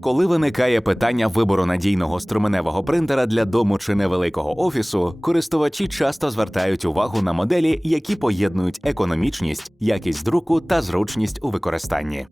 Коли виникає питання вибору надійного струменевого принтера для дому чи невеликого офісу, користувачі часто звертають увагу на моделі, які поєднують економічність, якість друку та зручність у використанні.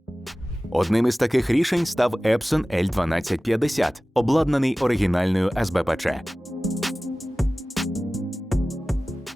Одним із таких рішень став Epson L1250, обладнаний оригінальною СБПЧ.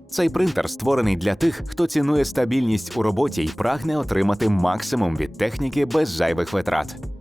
Цей принтер створений для тих, хто цінує стабільність у роботі і прагне отримати максимум від техніки без зайвих витрат.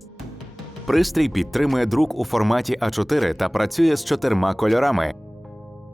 Пристрій підтримує друк у форматі А4 та працює з чотирма кольорами,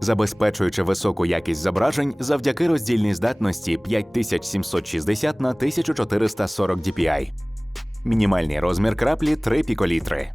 забезпечуючи високу якість зображень завдяки роздільній здатності 5760 на 1440 dpi. Мінімальний розмір краплі 3 піколітри.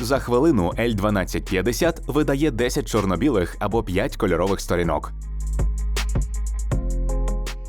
За хвилину L1250 видає 10 чорно-білих або 5 кольорових сторінок.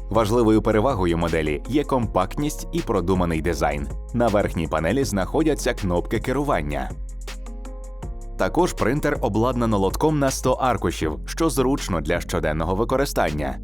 Важливою перевагою моделі є компактність і продуманий дизайн. На верхній панелі знаходяться кнопки керування. Також принтер обладнано лотком на 100 аркушів, що зручно для щоденного використання.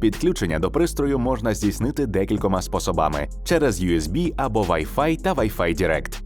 Підключення до пристрою можна здійснити декількома способами через USB або Wi-Fi та Wi-Fi Direct.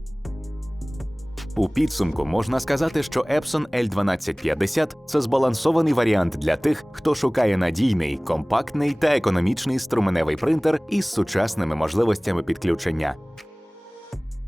У підсумку можна сказати, що Epson L1250 – це збалансований варіант для тих, хто шукає надійний, компактний та економічний струменевий принтер із сучасними можливостями підключення.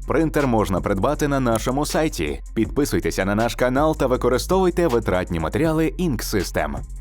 Принтер можна придбати на нашому сайті. Підписуйтеся на наш канал та використовуйте витратні матеріали Ink System.